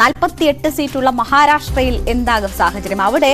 നാൽപ്പത്തിയെട്ട് സീറ്റുള്ള മഹാരാഷ്ട്രയിൽ എന്താകും സാഹചര്യം? അവിടെ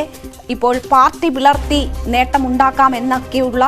ഇപ്പോൾ പാർട്ടി പിളർത്തി നേട്ടമുണ്ടാക്കാം എന്നൊക്കെയുള്ള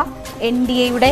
എൻ ഡി എയുടെ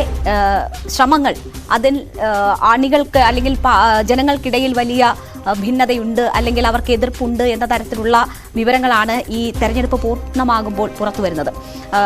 ശ്രമങ്ങൾ അതിൽ അണികൾക്ക് അല്ലെങ്കിൽ ജനങ്ങൾക്കിടയിൽ വലിയ ഭിന്നതയുണ്ട് അല്ലെങ്കിൽ അവർക്ക് എതിർപ്പുണ്ട് എന്ന തരത്തിലുള്ള വിവരങ്ങളാണ് ഈ തെരഞ്ഞെടുപ്പ് പൂർണമാകുമ്പോൾ പുറത്തു വരുന്നത്.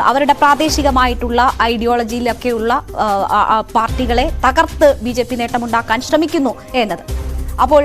അവരുടെ പ്രാദേശികമായിട്ടുള്ള ഐഡിയോളജിയിലൊക്കെയുള്ള പാർട്ടികളെ തകർത്ത് ബി ജെ പി നേട്ടമുണ്ടാക്കാൻ ശ്രമിക്കുന്നു എന്നത്. അപ്പോൾ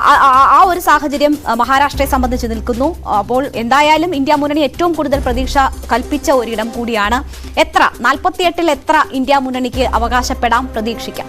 ആ- ഒരു സാഹചര്യം മഹാരാഷ്ട്രയെ സംബന്ധിച്ച് നിൽക്കുന്നു. അപ്പോൾ എന്തായാലും ഇന്ത്യ മുന്നണി ഏറ്റവും കൂടുതൽ പ്രതീക്ഷ കൽപ്പിച്ച ഒരിടം കൂടിയാണ്. എത്ര നാൽപ്പത്തിയെട്ടിൽ എത്ര ഇന്ത്യ മുന്നണിക്ക് അവകാശപ്പെടാം പ്രതീക്ഷിക്കാം.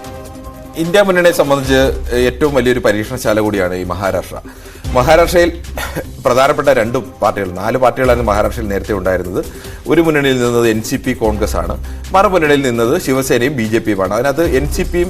ഇന്ത്യ മുന്നണിയെ സംബന്ധിച്ച് ഏറ്റവും വലിയൊരു പരീക്ഷണശാല കൂടിയാണ് ഈ മഹാരാഷ്ട്ര. മഹാരാഷ്ട്രയിൽ പ്രധാനപ്പെട്ട രണ്ട് പാർട്ടികൾ നാല് പാർട്ടികളാണ് മഹാരാഷ്ട്രയിൽ നേരത്തെ ഉണ്ടായിരുന്നത്. ഒരു മുന്നണിയിൽ നിന്നത് എൻ സി പി കോൺഗ്രസ് ആണ് മറുമുന്നണിയിൽ നിന്നത് ശിവസേനയും ബി ജെ പിയുമാണ്. അതിനകത്ത് എൻ സി പിയും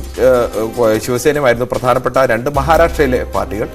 ശിവസേനയുമായിരുന്നു പ്രധാനപ്പെട്ട രണ്ട് മഹാരാഷ്ട്രയിലെ പാർട്ടികൾ.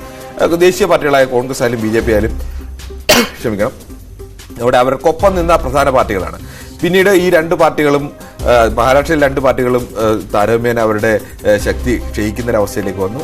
ദേശീയ പാർട്ടികളായ കോൺഗ്രസ് ആയാലും ബി ജെ പി ആയാലും ക്ഷമിക്കണം. അവിടെ അവർക്കൊപ്പം നിന്ന പ്രധാന പാർട്ടികളാണ്. പിന്നീട് ഈ രണ്ട് പാർട്ടികളും മഹാരാഷ്ട്രയിൽ രണ്ട് പാർട്ടികളും താരതമ്യേന അവരുടെ ശക്തി ക്ഷയിക്കുന്നൊരവസ്ഥയിലേക്ക് വന്നു.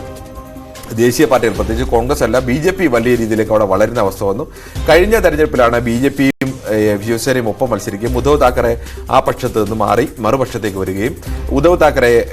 ദേശീയ പാർട്ടികൾ പ്രത്യേകിച്ച് കോൺഗ്രസ് അല്ല ബി ജെ പി വലിയ രീതിയിലേക്ക് അവിടെ വളരുന്ന അവസ്ഥ വന്നു. കഴിഞ്ഞ തെരഞ്ഞെടുപ്പിലാണ് ബി ജെ പിയും ശിവസേനയും ഒപ്പം മത്സരിക്കുകയും ഉദ്ധവ് താക്കറെ ആ പക്ഷത്ത് നിന്ന് മാറി മറുപക്ഷത്തേക്ക് വരികയും. ഉദ്ധവ് താക്കറെ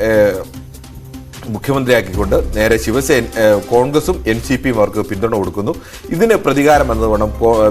മുഖ്യമന്ത്രിയാക്കിക്കൊണ്ട് നേരെ ശിവസേന കോൺഗ്രസും എൻ സി പിയും അവർക്ക് പിന്തുണ കൊടുക്കുന്നു. ഇതിന് പ്രതികാരം എന്നതുകൊണ്ട്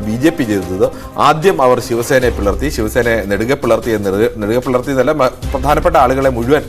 ബി ജെ പി ചെയ്തത്. ആദ്യം അവർ ശിവസേനയെ പിളർത്തി ശിവസേനയെ നെടുകെ പിളർത്തി നെടുക നെടുകെ- നെടുകെ പിളർത്തി എന്നല്ല പ്രധാനപ്പെട്ട ആളുകളെ മുഴുവൻ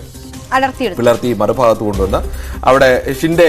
പിളർത്തി മറുഭാഗത്ത് കൊണ്ടുവന്ന് അവിടെ ഷിൻഡെ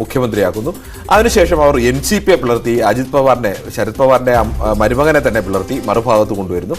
മുഖ്യമന്ത്രിയാക്കുന്നു. അതിനുശേഷം അവർ എൻ സി പിയെ പിളർത്തി അജിത് പവാറിനെ ശരത് പവാറിന്റെ മരുമകനെ തന്നെ പിളർത്തി മറുഭാഗത്ത് കൊണ്ടുവരുന്നു.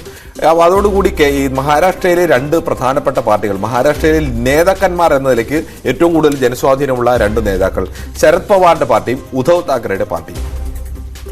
അതോടുകൂടി ഈ മഹാരാഷ്ട്രയിലെ രണ്ട് പ്രധാനപ്പെട്ട പാർട്ടികൾ മഹാരാഷ്ട്രയിലെ നേതാക്കന്മാർ എന്ന നിലയ്ക്ക് ഏറ്റവും കൂടുതൽ ജനസ്വാധീനമുള്ള രണ്ട് നേതാക്കൾ ശരത് പവാറിന്റെ പാർട്ടിയും ഉദ്ധവ് താക്കറെയുടെ പാർട്ടിയും.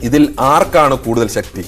ഇതിൽ ആർക്കാണ് കൂടുതൽ ശക്തി?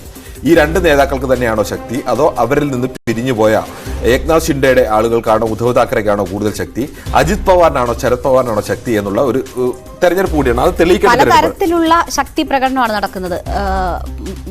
ഈ രണ്ട് നേതാക്കൾക്ക് തന്നെയാണോ ശക്തി? അതോ അവരിൽ നിന്ന് പിരിഞ്ഞുപോയ ഏക്നാഥ് ഷിൻഡെയുടെ ആളുകൾക്കാണോ ഉദ്ധവ് താക്കറെക്കാണോ കൂടുതൽ ശക്തി? അജിത് പവാറിനാണോ ശരത് പവാറിനാണോ ശക്തി എന്നുള്ള ഒരു തെരഞ്ഞെടുപ്പ് കൂടിയാണ്. അത് തെളിയിക്കേണ്ട പല തരത്തിലുള്ള ശക്തി പ്രകടനമാണ് നടക്കുന്നത്.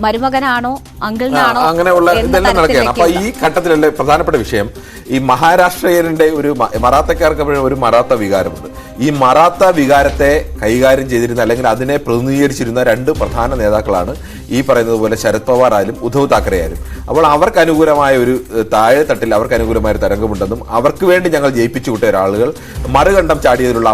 മരുമകനാണോ അങ്കിളിനാണോ അങ്ങനെയുള്ള ഇതെല്ലാം നടക്കുകയാണ്. അപ്പൊ ഈ ഘട്ടത്തിലല്ലേ ഘട്ടത്തിലുള്ള പ്രധാനപ്പെട്ട വിഷയം. ഈ മഹാരാഷ്ട്രീയരുടെ ഒരു മറാത്തക്കാർക്ക് ഒരു മറാത്ത വികാരമുണ്ട്. ഈ മറാത്ത വികാരത്തെ കൈകാര്യം ചെയ്തിരുന്ന അല്ലെങ്കിൽ അതിനെ പ്രതിനിധീകരിച്ചിരുന്ന രണ്ട് പ്രധാന നേതാക്കളാണ് ഈ പറയുന്നത് പോലെ ശരത് പവാർ ആയാലും ഉദ്ധവ് താക്കറെ ആയാലും. അപ്പോൾ അവർക്ക് അനുകൂലമായ ഒരു താഴെ തട്ടിൽ അവർക്ക് അനുകൂലമായ ഒരു തരംഗമുണ്ടെന്നും അവർക്ക് വേണ്ടി ഞങ്ങൾ ജയിപ്പിച്ചു വിട്ട ഒരാളുകൾ മറുകണ്ഠം ചാടിയതിലുള്ള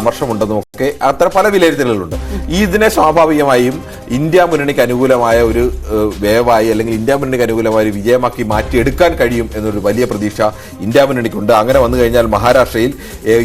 അമർഷമുണ്ടെന്നും ഒക്കെ അത്ര പല വിലയിരുത്തലുകളുണ്ട്. ഈ ഇതിനെ സ്വാഭാവികമായും ഇന്ത്യ മുന്നണിക്ക് അനുകൂലമായ ഒരു വേവായി അല്ലെങ്കിൽ ഇന്ത്യ മുന്നണിക്ക് അനുകൂലമായ ഒരു വിജയമാക്കി മാറ്റിയെടുക്കാൻ കഴിയും എന്നൊരു വലിയ പ്രതീക്ഷ ഇന്ത്യ മുന്നണിക്കുണ്ട്. അങ്ങനെ വന്നു കഴിഞ്ഞാൽ മഹാരാഷ്ട്രയിൽ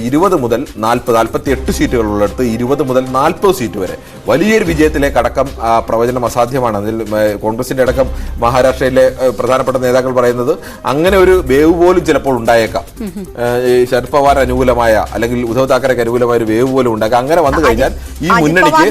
ഇരുപത് മുതൽ നാൽപ്പത് നാൽപ്പത്തി എട്ട് സീറ്റുകളുള്ളിടത്ത് ഇരുപത് മുതൽ നാൽപ്പത് സീറ്റ് വരെ. വലിയൊരു വിജയത്തിലേക്ക് അടക്കം പ്രവചനം അസാധ്യമാണ്. അതിൽ കോൺഗ്രസിന്റെ അടക്കം മഹാരാഷ്ട്രയിലെ പ്രധാനപ്പെട്ട നേതാക്കൾ പറയുന്നത് അങ്ങനെ ഒരു വേവ് പോലും ചിലപ്പോൾ ഉണ്ടായേക്കാം. ശരത് പവാർ അനുകൂലമായ അല്ലെങ്കിൽ ഉദ്ധവ് താക്കറെക്ക് അനുകൂലമായ ഒരു വേവ് പോലും ഉണ്ടാക്കാം അങ്ങനെ വന്നു കഴിഞ്ഞാൽ ഈ മുന്നണിക്ക്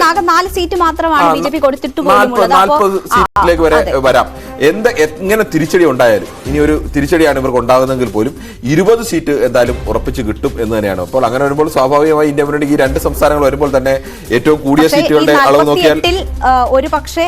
നാൽപ്പത് സീറ്റിലേക്ക് വരെ വരാം. എന്ത് എങ്ങനെ തിരിച്ചടി ഉണ്ടായാലും ഇനി ഒരു തിരിച്ചടിയാണ് ഇവർക്ക് ഉണ്ടാകുന്നതെങ്കിൽ പോലും ഇരുപത് സീറ്റ് എന്തായാലും ഉറപ്പിച്ച് കിട്ടും എന്ന് തന്നെയാണ്. അപ്പോൾ അങ്ങനെ വരുമ്പോൾ സ്വാഭാവികമായി ഇന്ത്യ മുന്നണിക്ക് ഈ രണ്ട് സംസ്ഥാനങ്ങൾ വരുമ്പോൾ തന്നെ ഏറ്റവും കൂടിയ സീറ്റുകളുടെ അളവ് നോക്കിയാൽ 48 ൽ, ആ, ഒരു പക്ഷേ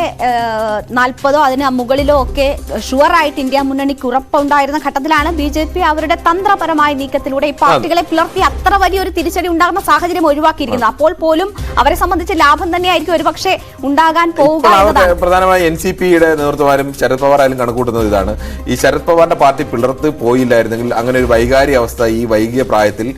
നാൽപ്പതോ അതിന് മുകളിലോ ഒക്കെ ഷുവർ ആയിട്ട് ഇന്ത്യ മുന്നണിക്ക് ഉറപ്പുണ്ടായിരുന്ന ഘട്ടത്തിലാണ് ബി ജെ പി അവരുടെ തന്ത്രപരമായ നീക്കത്തിലൂടെ ഈ പാർട്ടികളെ പുലർത്തി അത്ര വലിയൊരു തിരിച്ചടി ഉണ്ടാകുന്ന സാഹചര്യം ഒഴിവാക്കിയിരിക്കുന്നത് അപ്പോൾ പോലും അവരെ സംബന്ധിച്ച് ലാഭം തന്നെയായിരിക്കും ഒരു പക്ഷേ ഉണ്ടാകാൻ പോവുക പ്രധാനമായി എൻ സി പിയുടെ നേതൃത്വമാരും ശരത് പവാർ ആയാലും കണക്കൂട്ടുന്നത് ഇതാണ്. ഈ ശരത് പവാറിന്റെ പാർട്ടി പിളർത്ത് പോയില്ലായിരുന്നെങ്കിൽ അങ്ങനെ ഒരു വൈകാരിക അവസ്ഥ ഈ വൈകിയ പ്രായത്തിൽ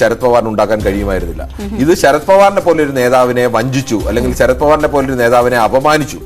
ശരത് പവാറിന് ഉണ്ടാക്കാൻ കഴിയുമായിരുന്നില്ല. ഇത് ശരത് പവാറിനെ പോലെ ഒരു നേതാവിനെ വഞ്ചിച്ചു അല്ലെങ്കിൽ ശരത് പവാറിനെ പോലെ ഒരു നേതാവിനെ അപമാനിച്ചു.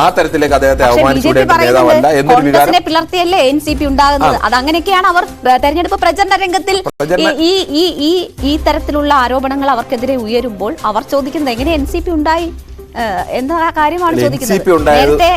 ആ തരത്തിലേക്ക് അദ്ദേഹത്തെ അപമാനിച്ചുകൂടെ നേതാവല്ല എന്നൊരു വികാരം പിളർത്തിയല്ലേ എൻ സി പി ഉണ്ടാകുന്നത്? അത് അങ്ങനെയൊക്കെയാണ് അവർ തെരഞ്ഞെടുപ്പ് പ്രചരണ രംഗത്തിൽ ഈ ഈ ഈ തരത്തിലുള്ള ആരോപണങ്ങൾ അവർക്കെതിരെ ഉയരുമ്പോൾ അവർ ചോദിക്കുന്നത് എങ്ങനെ എൻ സി പി ഉണ്ടായി? എന്ന കാര്യമാണ് ചോദിക്കുന്നത്. നേരത്തെ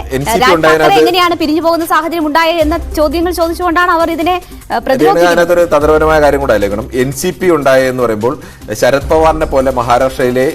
രാജ് എങ്ങനെയാണ് പിരിഞ്ഞു പോകുന്ന സാഹചര്യം ഉണ്ടായത് എന്ന ചോദ്യങ്ങൾ ചോദിച്ചുകൊണ്ടാണ് അവർ ഇതിനെ അതിനകത്തൊരു തന്ത്രപരമായ കാര്യം കൂടെ ആലോചിക്കണം. എൻ സി പി ഉണ്ടായ എന്ന് പറയുമ്പോൾ ശരത് പവാറിനെ പോലെ മഹാരാഷ്ട്രയിലെ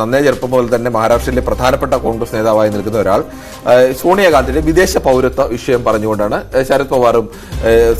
നന്നേ ചെറുപ്പം പോലെ തന്നെ മഹാരാഷ്ട്രയിലെ പ്രധാനപ്പെട്ട കോൺഗ്രസ് നേതാവായി നിൽക്കുന്ന ഒരാൾ സോണിയാഗാന്ധിയുടെ വിദേശ പൗരത്വ വിഷയം പറഞ്ഞുകൊണ്ടാണ് ശരത് പവാറും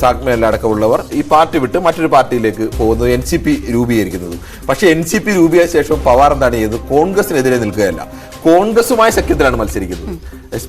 സാഗ്മയല്ല അടക്കമുള്ളവർ ഈ പാർട്ടി വിട്ട് മറ്റൊരു പാർട്ടിയിലേക്ക് പോകുന്നത് എൻ സി പി രൂപീകരിക്കുന്നത്. പക്ഷേ എൻ സി പി രൂപീകരിച്ച ശേഷം പവാർ എന്താണ് ചെയ്തത്? കോൺഗ്രസിനെതിരെ നിൽക്കുകയല്ല. കോൺഗ്രസുമായി സഖ്യത്തിലാണ് മത്സരിക്കുന്നത്.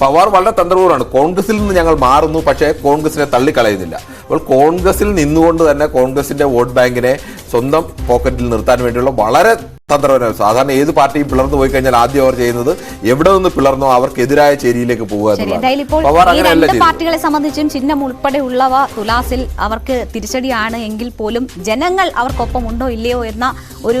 പവാർ വളരെ തന്ത്രപൂർവമാണ്. കോൺഗ്രസിൽ നിന്ന് ഞങ്ങൾ മാറുന്നു പക്ഷേ കോൺഗ്രസിനെ തള്ളിക്കളയുന്നില്ല. അപ്പോൾ കോൺഗ്രസിൽ നിന്നുകൊണ്ട് തന്നെ കോൺഗ്രസിന്റെ വോട്ട് ബാങ്കിനെ സ്വന്തം പോക്കറ്റിൽ നിർത്താൻ വേണ്ടിയുള്ള വളരെ തന്ത്രപരമായി സാധാരണ ഏത് പാർട്ടിയും പിളർന്നു പോയി കഴിഞ്ഞാൽ ആദ്യം അവർ ചെയ്യുന്നത് എവിടെ നിന്ന് പിളർന്നോ അവർക്കെതിരായ ചേരിയിലേക്ക് ശരി എന്തായാലും ഇപ്പോൾ ഈ രണ്ട്. പാർട്ടികളെ സംബന്ധിച്ചും ചിഹ്നം ഉൾപ്പെടെയുള്ളവ തുലാസിൽ അവർക്ക് തിരിച്ചടിയാണ് എങ്കിൽ പോലും ജനങ്ങൾ അവർക്കൊപ്പം ഉണ്ടോ ഇല്ലയോ എന്ന ഒരു.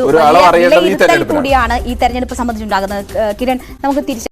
കൂടിയാണ് ഈ തെരഞ്ഞെടുപ്പ് സംബന്ധിച്ചുണ്ടാകുന്നത് കിരൺ നമുക്ക് തിരിച്ച്